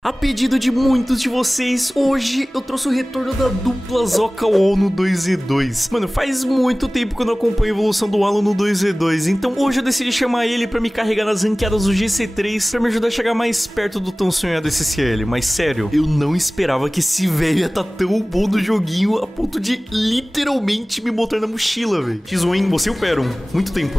A pedido de muitos de vocês, hoje eu trouxe o retorno da dupla Zoka Wall no 2z2. Mano, faz muito tempo que eu não acompanho a evolução do Alan no 2z2, então hoje eu decidi chamar ele pra me carregar nas ranqueadas do GC3 pra me ajudar a chegar mais perto do tão sonhado SCL. Mas sério, eu não esperava que esse velho ia tá tão bom no joguinho a ponto de literalmente me botar na mochila, velho. X1, você e o Peron. Muito tempo,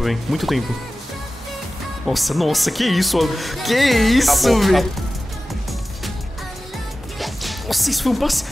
velho. Muito tempo. Nossa, nossa, que isso, Alan. Que isso, velho. Nossa, isso foi um passe.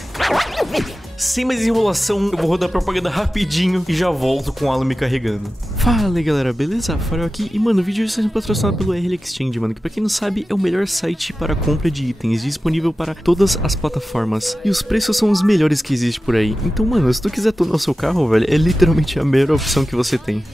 Sem mais enrolação, eu vou rodar a propaganda rapidinho e já volto com o Alan me carregando. Fala aí galera, beleza? Farol aqui e mano, o vídeo está sendo patrocinado pelo RL Exchange, mano, que pra quem não sabe é o melhor site para compra de itens, disponível para todas as plataformas. E os preços são os melhores que existe por aí. Então mano, se tu quiser tornar o seu carro, velho, é literalmente a melhor opção que você tem.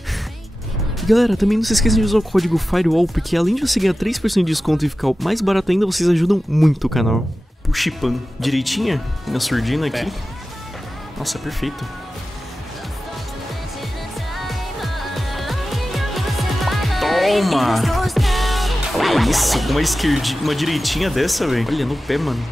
Galera, também não se esqueçam de usar o código FIREWALL, porque além de você ganhar 3% de desconto e ficar mais barato ainda, vocês ajudam muito o canal. Puxipan direitinha na surdina aqui. É. Nossa, perfeito. Toma! Olha isso, uma esquerdinha, uma direitinha dessa, velho. Olha no pé, mano.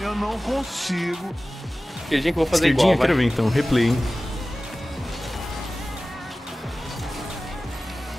Eu não consigo. Esquerdinha que eu vou fazer Esquerdinha, igual, vai. quero ver então, replay, hein.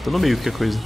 Tô no meio, que é coisa.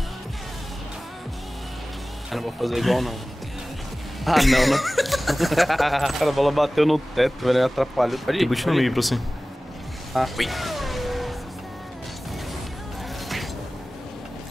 Ah, não vou fazer igual, não. Ah, não, não. Cara, a bola bateu no teto, velho, atrapalhou. Pode Tem ir, boot no meio pra você. Ah.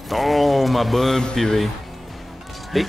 Toma, bump, velho. Ei,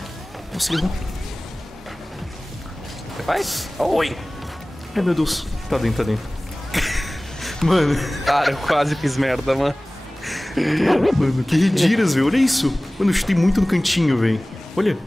ele errou. Você faz? Oi. Ai, meu Deus. Tá dentro, tá dentro. Mano, Cara, eu quase fiz merda, mano. mano, que rediras, velho. Olha isso. Mano, eu chutei muito no cantinho, velho. Olha.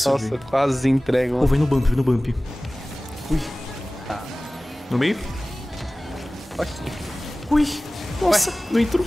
Isso, Nossa, velho. quase entrego, Pô, mano. vai no bump, vai no bump. Ui. No meio? Aqui. Ui. Nossa, não entrou.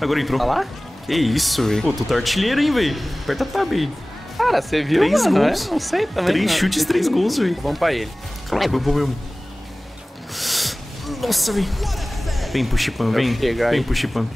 Agora entrou. Tá lá? Que isso, velho. Pô, tu tá artilheiro, hein, velho. Aperta tab aí. Cara, você viu, Três mano? gols. É? Não sei também. Três não. chutes, três gols, velho. Vamos pra ele. Caralho, bom mesmo. Nossa, velho. Vem pro Chipan, vem. Vem pro Chipan.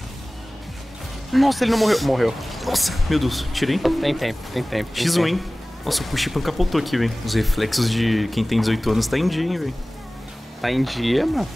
Nossa, ele não morreu. Morreu. Nossa, meu Deus. Tirei. Tem tempo, tem tempo. tem X1, tempo. hein? Nossa, o Pushipan capotou aqui, velho. Os reflexos de quem tem 18 anos tá em dia, hein, velho. Tá em dia, mano.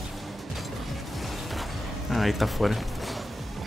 Ah, aí tá fora.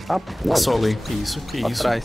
Tá Tá solo aí. Que isso, que pra isso. trás.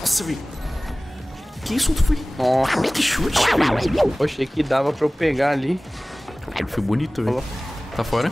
Nossa, velho. Que isso foi? Nossa, Que chute, velho. eu achei que dava pra eu pegar ali. Foi bonito, velho. Tá fora?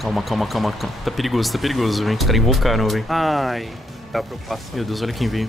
Calma, calma, calma, calma. Tá perigoso, tá perigoso, velho. Os caras invocaram, velho. Ai, dá pra eu passar. Meu Deus, olha quem veio.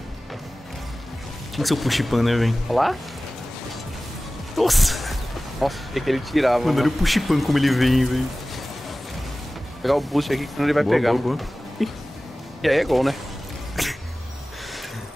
Tinha que ser o Pushipan, né, velho? Olha lá? Nossa! Nossa, achei que ele tirava. Mano, olha Mano, o Pushipan como ele vem, velho. Vou pegar o boost aqui, senão ele vai Boa, pegar. boa, boa. Ih, E aí é gol, né?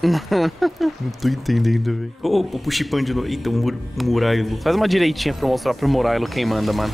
Não tô entendendo, velho. Ô, o Pushipan de novo. Eita, o Mur Murailo. Faz uma direitinha pra mostrar pro Murailo quem manda, mano.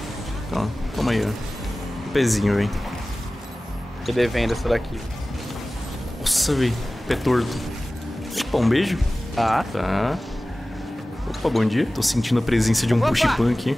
Tá, toma aí, ó. Um pezinho, velho. Que devendo essa daqui. Nossa, velho. Pé torto. Opa, um beijo? Tá. Tá. Opa, bom dia. Tô sentindo a presença de um Pushipan aqui.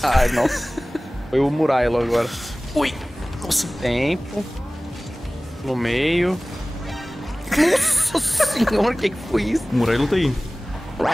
Ai, nossa. Foi o Murailo agora. Ui! Nossa. Tempo. No meio. Nossa senhora, o que, que foi isso? O Murailo tá aí.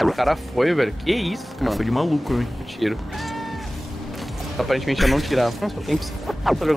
O cara foi, velho. Que isso, Cara, mano? foi de maluco, velho. Tiro. Aparentemente eu não tirava. Nossa, tem que...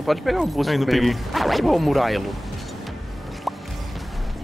Pode pegar o boost Ai, não mesmo. Ô, Murailo.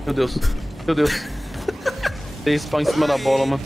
Meu Deus. Meu Deus. Tem spawn em cima da bola, mano.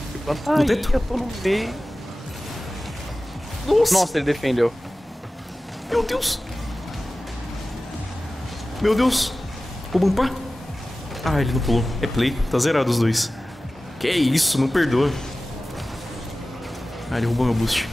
Ai, eu tô no meio. Nossa! Nossa, ele defendeu. Meu Deus! Meu Deus! Vou bumpar? Ah, ele não pulou. É play. Tá zerado os dois. Que isso, não perdoa. Ah, ele roubou meu boost.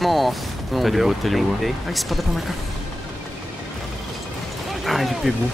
Nossa, não Tá de deu. boa, tá de boa. Ah, espada pra marcar. Ah, ele pegou.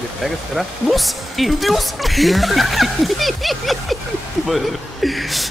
Ele pega, será? Nossa! Meu Deus! Mano,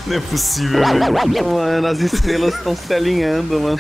não é possível, velho. Mano, as estrelas estão se alinhando, mano.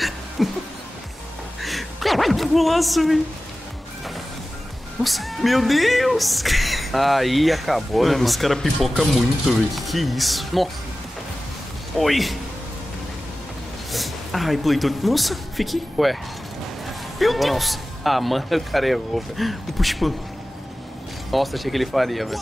Que golaço, velho. Nossa, meu Deus! Aí acabou, né, Mano, os mano? caras pipocam muito, velho. Que que é isso? Nossa. Oi! Ai, Playton. Nossa, fiquei. Ué, Meu. Deus! Ah, mano, o cara errou, velho. O push pan. Nossa, achei que ele faria, velho.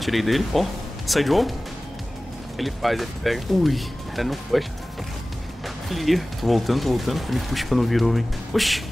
Tirei dele. Ó, side wall. Ele faz, ele pega. Ui. Ele não foi. Ele Tô voltando, tô voltando. Me push pan não virou, velho. Oxi.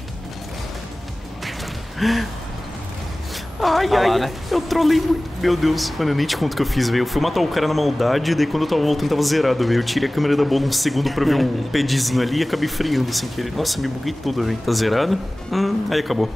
Ai, Tá ai, lá, ai. né? Eu trolei muito. Meu Deus. Mano, eu nem te conto o que eu fiz, velho. Eu fui matar o cara na maldade, daí quando eu tava voltando tava zerado, velho. Eu tirei a câmera da bola um segundo pra ver o pedzinho ali e acabei freando sem querer. Nossa, me buguei tudo, velho. Tá zerado? Hum, aí acabou.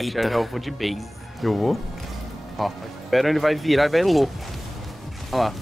Já, já eu vou de base. Eu vou. Ó, espera ele vai virar e vai louco. Olha lá.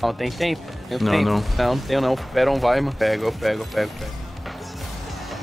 Ó, tem tempo? Tem Não, tempo. não. Não, não tenho não. Esperam vai, mano. Pega, eu pego, eu pego, eu pego.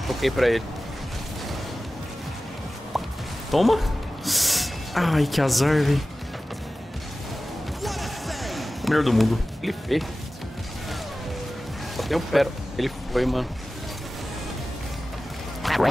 Toquei pra ele. Toma. Ai, que azar, velho. Melhor do mundo. Ele fez. Só tem o Pero. Ele foi, mano.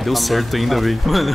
Deu certo ainda, velho. Mano,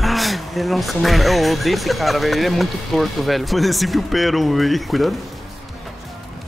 Nossa, mano, eu odeio esse cara, velho. Ele é muito torto, velho. mano, é sempre o Peron, velho. Cuidado.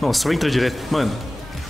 Nossa, vai entrar direto. Mano.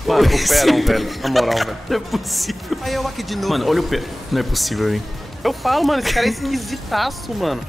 Mano, o Peron, Sim. velho. Na moral, velho. Não é possível. Aí eu aqui de novo. Mano, olha o pé. Não é possível, hein? Eu falo, mano, esse cara é esquisitaço, mano.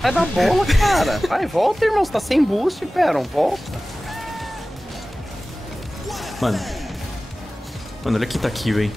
Sai da bola, cara. Vai, volta, irmão. Você tá sem boost, Peron. Volta. Mano. Mano, olha quem tá aqui, velho.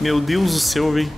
Meu Deus do céu, velho.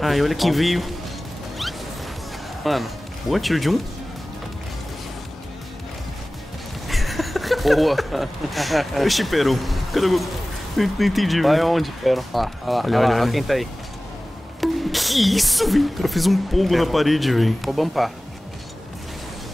Ai, olha quem veio. Mano, Boa, tiro de um. boa. Oxi, Peron. Cadê o... Não, não entendi, Vai velho. onde, Peron? Lá, Olha, olha, ó olha. quem tá aí. Que isso, velho? O cara fez um polvo na parede, velho. Vou bumpar.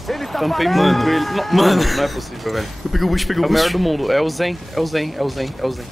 Ele tá Tampei parado. muito ele. Não, Mano. mano, não é possível, velho. Eu peguei o boost, peguei É o o melhor boost. do mundo. É o Zen, é o Zen, é o Zen, é o Zen.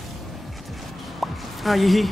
Ai, errei.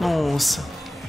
Nossa.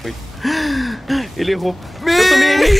Ele errou. Eu também errei.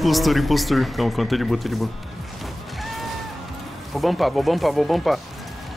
Impostor, impostor. Calma, calma, tá de boa, tá de boa. Vou bumpar, vou bumpar, vou bumpar.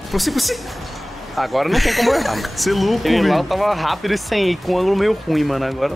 Pra você, você. Agora não tem como eu errar, mano. Você é louco, Ele lá eu tava rápido e sem ir, com um ângulo meio ruim, mano. Agora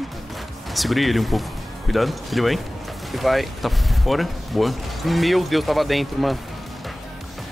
Segurei ele um pouco. Cuidado, ele vai. ele vai. Tá fora. Boa. Meu Deus, tava dentro, mano.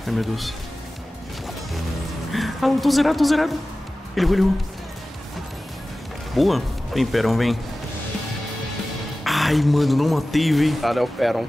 Ai, meu Deus. Ah, eu tô zerado, tô zerado. Ele errou, ele errou. Boa. Vem, Perão, vem. Ai, mano, não matei, velho. Tá, é o Peron.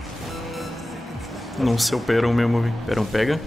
Não sei o Perão mesmo, velho. Perão pega.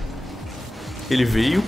Ele veio.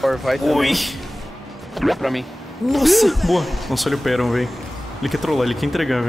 Thor vai também. Ui. Pra mim. Nossa. Boa. Nossa, olha o Perão, velho. Ele quer trollar, ele quer entregar.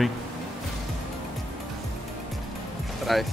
Atrás.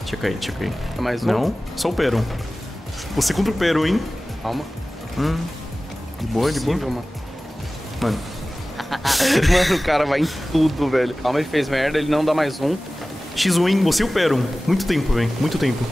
Deixa eu cair, deixa eu cair. É mais um? Não, só o Perão. Você contra o Perão, hein? Calma. De boa, de boa. Mano. Mano, Mano, o cara vai em tudo, velho. Calma, ele fez merda, ele não dá mais um. X1, hein? Você e o Perão. Muito tempo, velho. Muito tempo.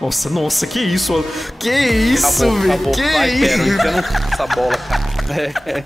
Nossa, nossa, que isso? Que isso, Acabou, velho? acabou. Que vai, Peron, isso? enfia no- essa bola, cara. É.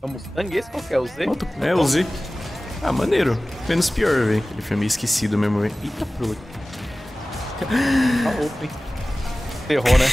É o Mustang esse qual que é? O Z? É, o Z. Ah, maneiro. Menos pior, velho. Ele foi meio esquecido mesmo, velho. Eita, pula. Tá hein? Errou, né?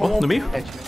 Ó, no meio? É, tipo,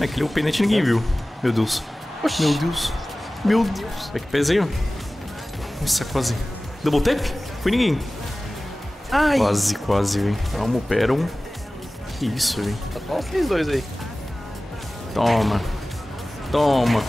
É que ele é o penete ninguém viu. Meu Deus. Oxi. Meu Deus. Meu Deus. É que pesei, ó. Nossa, quase. Double tap? Foi ninguém. Ai, Quase, quase, velho. Calma, o Perão. Que isso, velho. tá só vocês dois aí. Toma. Toma.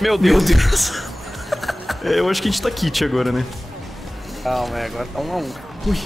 Meu Meu Deus. Deus. É, eu acho que a gente tá kit agora, né? Calma, é, agora tá um a um. Ui.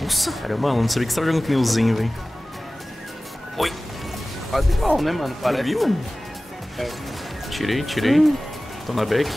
Nossa, caramba, eu não sabia que você tava jogando que nem o Zen, velho. Oi. Quase igual, né, mano? Parece. Parece. Vi, mano. É. Tirei, tirei. Tô na back.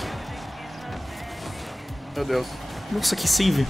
Meu Deus. Nossa, que save.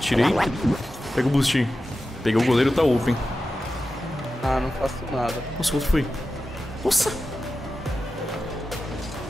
Tirei. Pega o boost. Peguei o goleiro, tá open. Ah, não faço nada. Nossa, o outro foi. Nossa.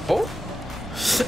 Oh,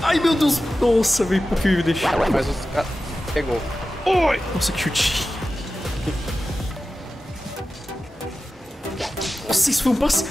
Ai, meu Deus. Nossa, velho, por que me deixa? mas os caras. Pegou. Oi! Nossa, que chute. Nossa, isso foi um passe.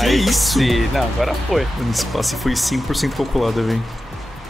Que isso? sim. Não, agora foi. Mano, esse passe foi 100% calculado, velho.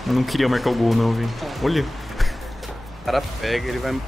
Eu não queria marcar o gol, não, velho. Olha. O cara pega, ele vai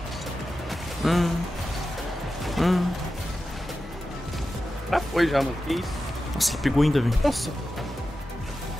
pra foi já, mano. Que isso? Nossa, ele pegou ainda, velho. Nossa.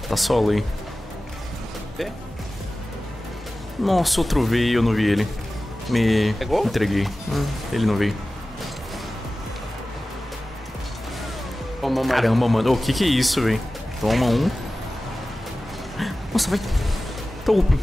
Tá solo aí. É? Nossa, outro veio eu não vi ele. Me Pegou? entreguei. Hum, ele não veio. Toma, mano. Caramba, mano. O oh, que que é isso, velho? Toma um. Nossa, vai. Tá open.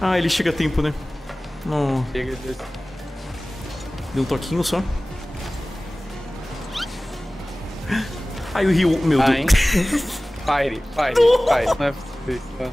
Ah, ele chega a tempo, né? Não. Deu um toquinho só. Ai, o Rio. Meu Ah, Deus. Fire, fire, fire. Não é possível isso, não.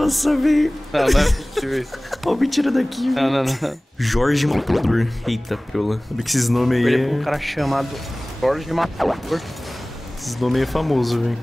Nossa, velho. Não, não é possível isso. Ó, me tira daqui, velho. Não, não, não. Jorge Matador. Eita, priola. Sabe que esses nomes aí. Perder pra um É... cara chamado Jorge Matador. Esses nomes aí é famoso, velho.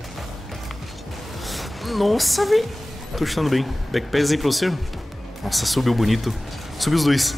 Nossa, velho. Tô chutando bem. Backpass aí pra você? Nossa, subiu bonito. Subiu os dois.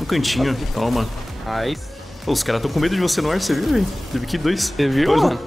No cantinho. Toma. Aí, Ô, os caras tão com medo de você no ar, você viu, velho? Teve que dois. você viu, Olha, mano?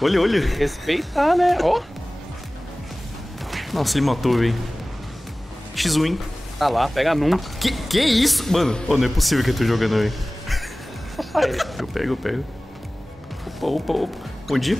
Olha, olha. Respeitar, né? Ó, Nossa, ele matou, velho. X-Win. tá lá, pega nunca. Que, que isso? Mano, ô, não é possível que eu tô jogando, velho. Eu pego, eu pego. Opa, opa, opa. Bom dia.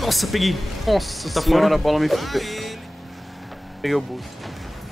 Nossa, peguei. Nossa Tá senhora, fora? a bola me fudeu. Peguei o boost.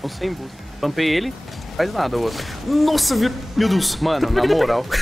Tô sem boost. Pampei ele, faz nada o outro. Nossa, vir... meu Deus. Mano, na moral.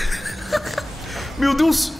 Meu Deus.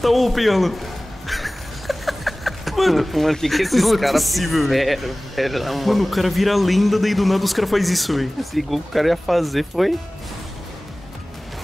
Tá open, Alan. Mano, Mano, o que que esses Não é caras fizeram, velho? Na moral. mano, o cara vira lenda, daí do nada os caras fazem isso, velho. Esse gol que o cara ia fazer foi...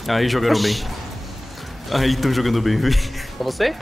Aí jogaram bem. Aí estão jogando bem, velho. Pra você?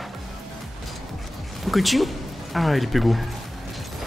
No cantinho? Ah, ele pegou.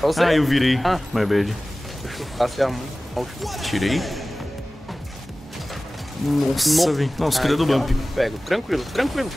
Você? Ah, eu virei. Ah. My bad. Chutasse a mão. Tirei. Nossa, No- velho. Nossa, Ai, cuida do bump. Pego, tranquilo, tranquilo.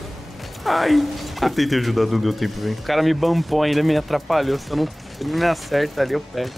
Ai. Eu tentei ajudar, não deu tempo, velho. O cara me bumpou ainda, me atrapalhou. Se eu não, se não me acerta ali, eu pego.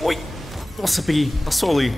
Oi. Nossa, peguei. A solo aí.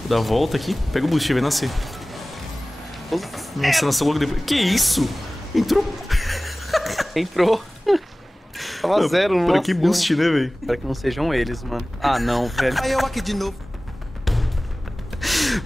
Vou dar a volta aqui. Pega o boost, vai nascer. Nossa, nasceu logo depois. Que isso? Entrou. Entrou. Tava zero, Para que boost, né, velho? Espero que não sejam eles, mano. Ah, não, velho. Aí eu aqui de novo.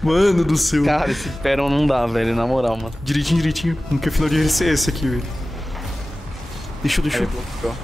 Mano do céu. Cara, esse Peron não dá, velho, na moral, mano. Direitinho, direitinho. Não quer final de RCS aqui, velho. Deixa, deixa. Bloqueou.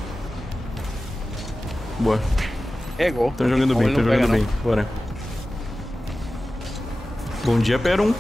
Boa. É igual. Tão jogando bem, tão não jogando não. bem. Bora. Bom dia, Peron.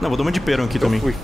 Não, vou dar uma de Peron aqui também. Fui.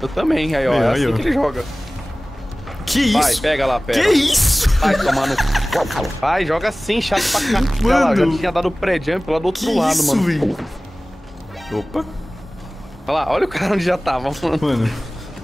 Eu também, aí ó, Aí, é aí, assim ó. que ele joga. Que Vai, isso? pega lá, Que pega. isso? Vai tomar no. Vai, joga assim, chato pra cá. Lá, já Mano. tinha dado pré-jump lá do outro Que lado, isso, mano. velho? Opa. Olha lá, olha o cara onde já tava, mano. Mano,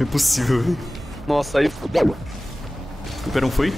é possível, velho. Nossa, aí O Peron foi?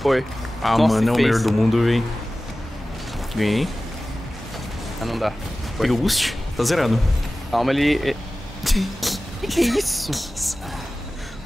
foi. Ah, Nossa, mano, é o melhor do mundo, velho. Ganhei. Ah, não dá. Peguei o boost? Tá zerado. Calma, ele. Que que é isso?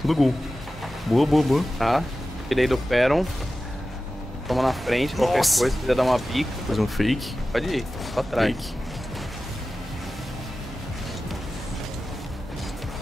Tudo gol. Boa, boa, boa. Tá. Tirei do Peron. Toma na frente, qualquer Nossa. coisa, se quiser dar uma bica, Fazer um fake. pode ir. Só atrás. Fake.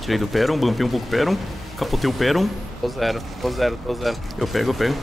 Tirei do Peron, bumpei um pouco o Peron. Capotei o Peron. Tô zero, tô zero, tô zero. Eu pego, eu pego.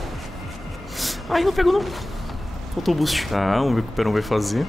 Ai, não pego não. Faltou o boost. Tá, vamos ver o que o Peron vai fazer.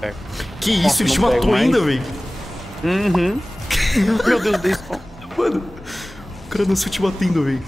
Pego. Que isso, Nossa, ele te matou ainda, velho. Uhum. Meu Deus, dei spawn. Mano, cara nasceu te batendo, velho.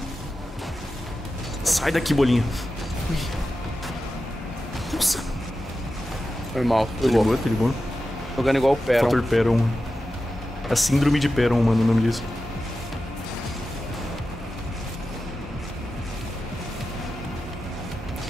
Sai daqui, bolinha. Ui. Nossa. Foi mal, Tá foi de bom. boa, tá de boa. Jogando igual o Peron. Fator Peron. A síndrome de Peron, mano, o nome disso.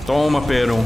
Toma, Peron.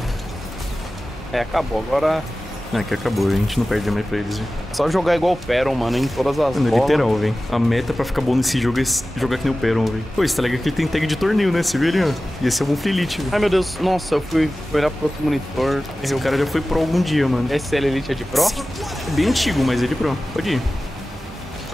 É, acabou. Agora Ah, que acabou, a gente não perde mais pra eles, velho. é só jogar igual o Peron, mano, em todas as Mano, é bolas. literal, velho. A meta pra ficar bom nesse jogo é jogar que nem o Peron, velho. Pô, esse tá legal que ele tem tag de torneio, né? Você viu ele, ó? E esse é o Monfree Elite, velho. Ai, meu Deus. Nossa, eu fui olhar pro outro monitor. Esse o- cara já foi pro algum dia, mano. Esse L Elite é de Pro? É bem antigo, mas é pro. Pode ir.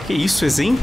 Que isso, é Zen?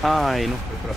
Ai, não foi Pro.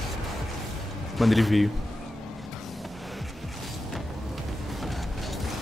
Mano, ele veio.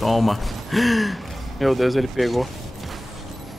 Toma. Meu Deus, ele pegou.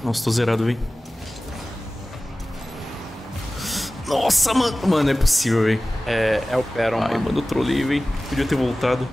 Nossa, tô zerado, velho. Nossa, mano. Mano, é possível, velho. É, é o Peron, Ai, mano. mano, eu trolei, velho. Podia ter voltado.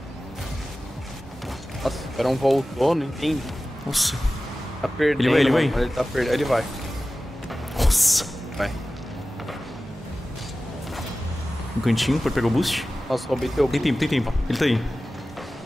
Nossa, o Peron voltou, não entendi. Nossa. Tá perdendo. Ele vai, ele mano, vai? Ele tá perdendo. Ele vai. Nossa. Vai. Um cantinho, pode pegar o boost? Nossa, roubei teu Tem tempo, tem tempo. Ele tá aí.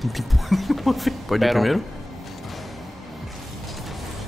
Não tem porra nenhuma, velho. Pode ir Peron. primeiro?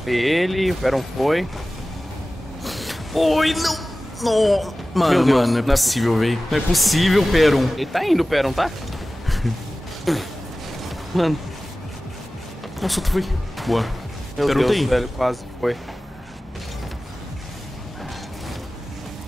Foi ele, o Peron foi. Oi, não. Não. Mano, Meu Deus, mano, não é não é possível, velho. Não é possível, Peron. Ele tá indo, o Peron, tá? Mano, Nossa, tu foi. Boa. meu Peron Deus, tá aí. velho, quase foi.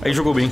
Aí jogou bem.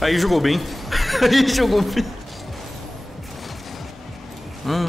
Aí jogou bem. Aí jogou bem. Hum.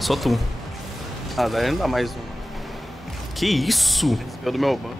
Só tu. Ah, daí não dá mais um. Que isso? Desviou do meu banco.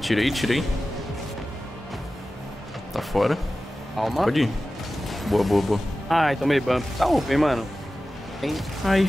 Tirei, tirei. Tá fora. Calma. Pode ir. Boa, boa, boa. Ai, tomei bump. Tá open, mano. Tem... Ai,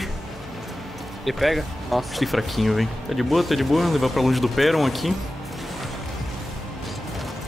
Ele pega? Nossa. achei fraquinho, velho. Tá de boa, tá de boa. Levar pra longe do Peron aqui.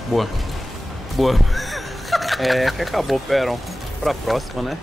Boa. Boa. É, que acabou o Peron. Pra próxima, né?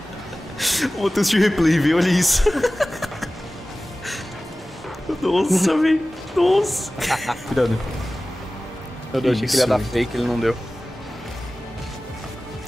Vou ter assistir o replay, velho. Olha isso. Nossa, velho. Nossa. Cuidado. Eu achei que isso, ele ia dar fake, ele não deu.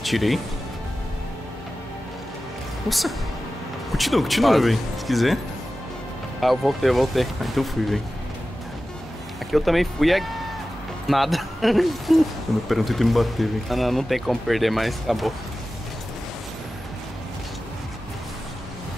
Tirei. Nossa. Continua, continua, velho. Se quiser. Ah, eu voltei, eu voltei. Ah, então fui, velho. Aqui eu também fui, é... Nada. Quando o Peron tentou me bater, velho. Não, não, não tem como perder mais, acabou.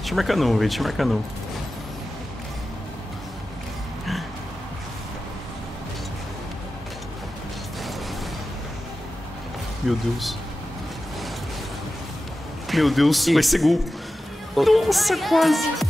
Deixa eu marcar não, velho. Deixa eu marcar não. Meu Deus. Meu Deus, vai ser gol. Nossa, quase.